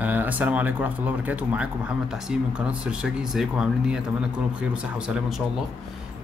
آه السلام عليكم ورحمة الله وبركاته. معاكم محمد تحسين من قناة السرشاجي ازيكم؟ عاملين إيه؟ اتمنى تكونوا بخير وصحة وسلامة ان شاء الله.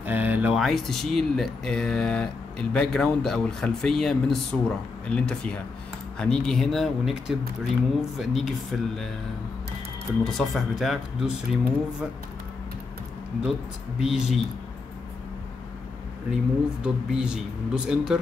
آه لو عايز تشيل آه ال background أو الخلفية من الصورة اللي انت فيها هنيجي هنا ونكتب ريموف نيجي في ال- في المتصفح بتاعك تدوس ريموف دوت بي جي. ريموف دوت بي جي. وندوس enter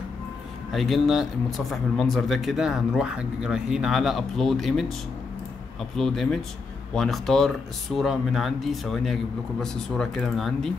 هيجي لنا المتصفح بالمنظر ده كده. هنروح رايحين على upload image upload image وهنختار الصورة من عندي. ثواني أجيب لكم بس صورة كده من عندي.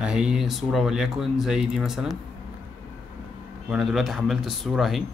أهي صورة وليكن زي دي مثلا. وأنا دلوقتي حملت الصورة أهي.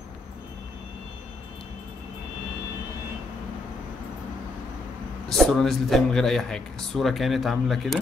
الصورة نزلت اهي من غير أي حاجة. الصورة كانت عاملة كده.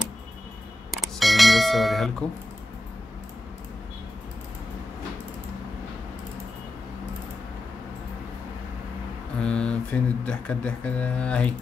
ثواني بس أوريها لكم. آه، فين الضحكة؟ الضحكة أهي.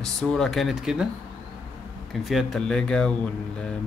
الصورة كانت كده. كان فيها التلاجة وال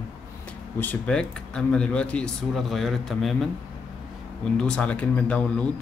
والشباك. أما دلوقتي الصورة اتغيرت تماما. وندوس على كلمة داونلود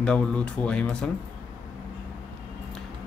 download فوق أهي مثلا.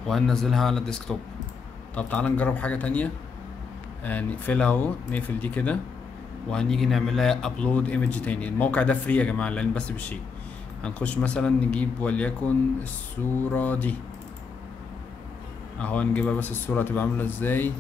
وهننزلها على ال desktop. طب تعالى نجرب حاجة تانية. آه، نقفلها أهو. نقفل دي كده. وهنيجي نعمل لها upload image تاني. الموقع ده free يا جماعة لأن بس بالشيء. هنخش مثلا نجيب وليكن الصورة دي. أهو نجيبها بس الصورة تبقى عاملة إزاي؟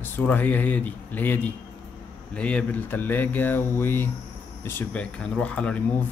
الصورة هي هي دي اللي هي دي اللي هي بالتلاجة والشباك. هنروح على ريموف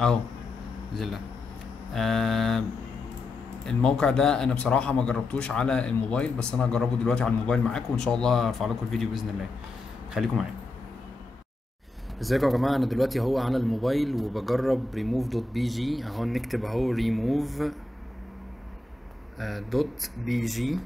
أهو نزلها. آه الموقع ده أنا بصراحة ما جربتوش على الموبايل بس أنا هجربه دلوقتي على الموبايل معاكم وإن شاء الله ارفع لكم الفيديو بإذن الله. خليكم معايا. ازيكم يا جماعة؟ أنا دلوقتي أهو على الموبايل وبجرب ريموف دوت بي جي أهو نكتب أهو ريموف دوت بي جي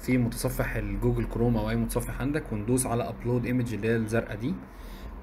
في متصفح ال Google Chrome أو أي متصفح عندك وندوس على upload image اللي هي الزرقاء دي.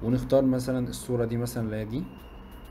ونختار مثلا الصورة دي مثلا اللي هي دي.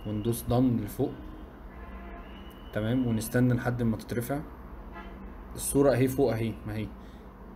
وندوس done لفوق. تمام؟ ونستنى لحد ما تترفع. الصورة أهي فوق أهي ما هي.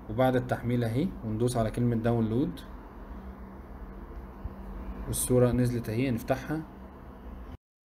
وبعد التحميل أهي. وندوس على كلمة download والصورة نزلت اهي نفتحها.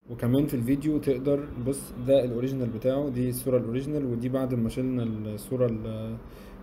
وكمان في الفيديو تقدر بص ده ال original بتاعه دي الصورة ال original ودي بعد ما شلنا الصورة ال-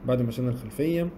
بعد ما شلنا الخلفية.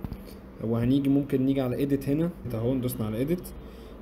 وهنيجي ممكن نيجي على edit هنا. اهو ندوسنا على edit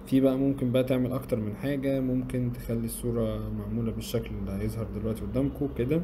في بقى ممكن بقى تعمل أكتر من حاجة. ممكن تخلي الصورة معمولة بالشكل اللي هيظهر دلوقتي قدامكم كده.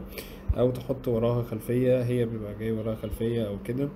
أو تحط وراها خلفية هي بيبقى جاي وراها خلفية أو كده.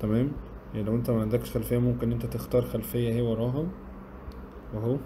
تمام؟ يعني لو انت ما عندكش خلفية ممكن انت تختار خلفية هي وراها. واهو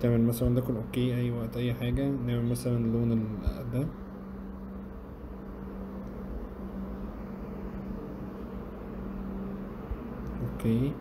تعمل مثلا ده okay اي وقت اي حاجة. نعمل مثلا اللون ال- ده. Okay.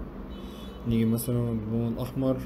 نيجي مثلا اللون الأحمر.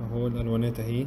اهو الألوانات اهي.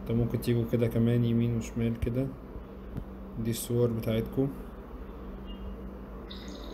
انت ممكن تيجوا كده كمان يمين وشمال كده. دي الصور بتاعتكم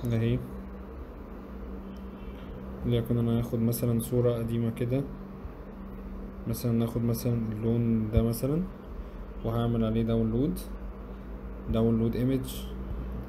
اهي ليكن أنا هاخد مثلا صورة قديمة كده. مثلا ناخد مثلا اللون ده مثلا وهعمل عليه download download image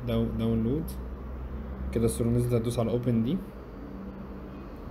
download كده الصورة نزلت هتدوس على open دي.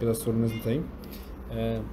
كده الصورة نزلت أهي.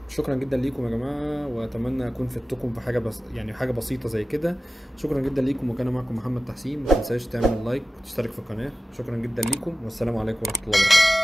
شكرا جدا ليكم يا جماعة وأتمنى أكون فدتكم في حاجة بس يعني حاجة بسيطة زي كده. شكرا جدا ليكم وكان معكم محمد تحسين. ما تنساش تعمل لايك وتشترك في القناة. شكرا جدا ليكم والسلام عليكم ورحمة الله وبركاته.